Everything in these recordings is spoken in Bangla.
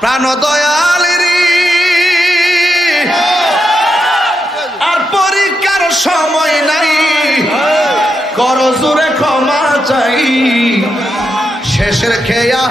প্রাণ দয়ালেরি আর পরীক্ষার সময় নাই। কর জোরে ক্ষমা চাই। শেষের খেয়া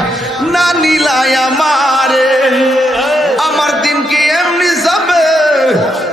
না নিলাই আমারে। আমার দিন কি এমনি যাবে?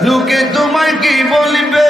লোকে তোমায় কি বলিবে?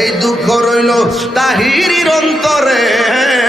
এই দুঃখ রইল তাহিরির অন্তরে। দয়াল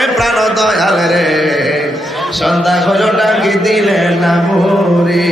সন্ধ্যা হইল, ডাকি দিলে না মোরে।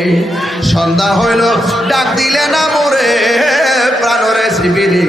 সন্ধ্যা হইল, ডাক দিলে না মোরে, প্রাণরে শিবিরে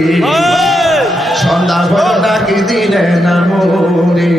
সন্ধ্যা হইল, ডাকি দিলে না মোরে।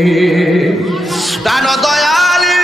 প্রাণ দয়ালি,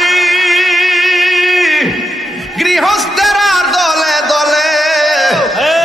গৃহস্থেরা দলে দলে,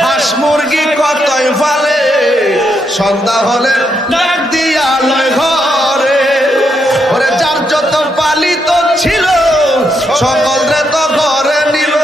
হাঁস মুরগি কতই ফালে। সন্ধ্যা হলে ডাক দিয়া লয় ঘরে। যত পালিত ছিল, সকল রে তো ঘরে নিল।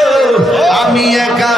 আমি একা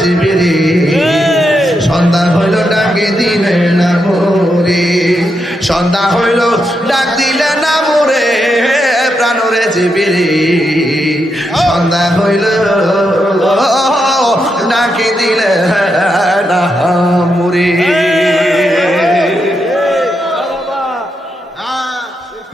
জীবিরি সন্ধ্যা হইল দিলে না হইল, ডাক দিলে না মোরে, প্রাণরে জীবিরি সন্ধ্যা হইল, ডাকে দিলে না মোরে।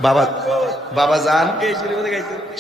বাবা বাবা যান।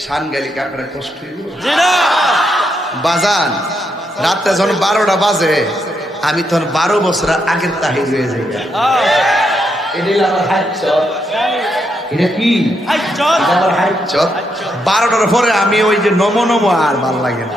শান গেলি কাকড়ে কষ্ট বাজান রাত্রে যখন বারোটা বাজে আমি তখন বারো বছর আগের তাহির হয়ে যাই। বারোটার পরে আমি ওই যে নমো নমো আর ভালো লাগে না।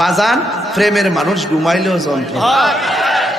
বাজান প্রেমের মানুষ ঘুমাইলেও যন্ত্র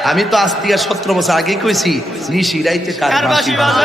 আমি তো আজ থেকে সতেরো বছর আগেই কইছি নিশি রাইতে কার বাঁশি বাজে।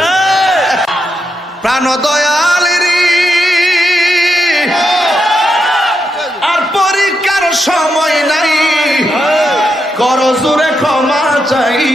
প্রাণ দয়ালেরি আর পরীক্ষার সময় নাই। কর জোরে ক্ষমা চাই।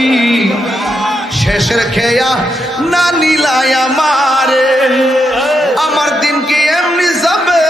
শেষের খেয়া না নিলাই আমারে। আমার দিন কি এমনি যাবে?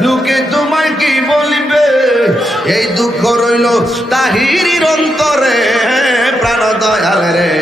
লোকে তোমায় কি বলিবে? এই দুঃখ রইল তাহিরির অন্তরে। প্রাণ দয়াল রে।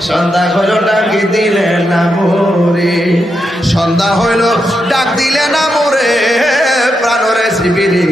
সন্ধ্যা হইল ডাকি দিলে না সন্ধ্যা হইল ডাক দিলে না মোরে প্রাণরে শিবিরে।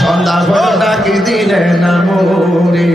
সন্ধ্যা হইল ডাকি দিলে না মোরে।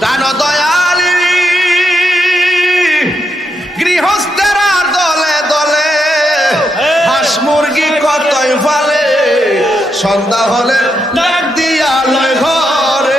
প্রাণ দয়ালি গৃহস্থেরা দলে দলে হাঁস মুরগি কতই ফালে সন্ধ্যা হলে ডাক দিয়া লয় ঘরে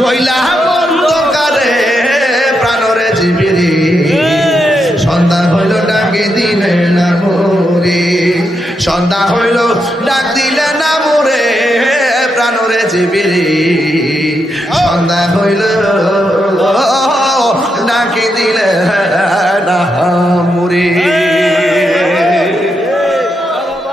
রইলাম অন্ধকারে প্রাণরে জীবিরি। সন্ধ্যা হইল ডাকে দিলে না মোরে। সন্ধ্যা হইল ডাক দিলে না মোরে, প্রাণরে জীবিরি। সন্ধ্যা হইল ডাকে দিলে